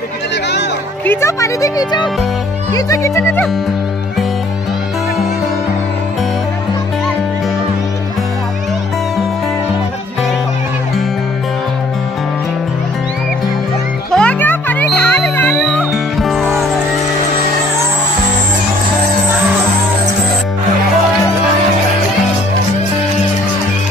खींचो पानी से खींचो। खींचो खींचो खींचो